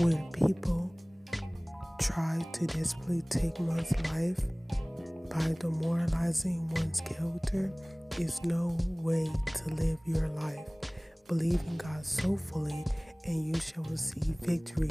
when people try to desperately take one's life by demoralizing one's character is no way to live your life. Believe in God so fully, and you shall receive victory.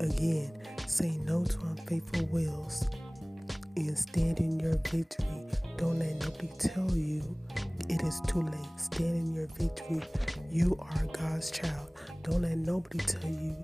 Again, say no to unfaithful wills and stand in your victory. Don't let nobody tell you it is too late. Stand in your victory. You are God's child. Don't let nobody tell you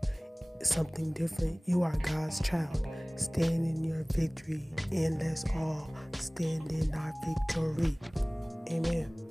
something different. You are God's child. Stand in your victory, and let's all stand in our victory. Amen.